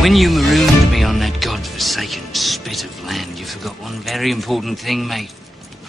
When you marooned me on that godforsaken spit of land, you forgot one very important thing, mate.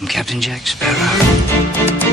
I'm Captain Jack Sparrow.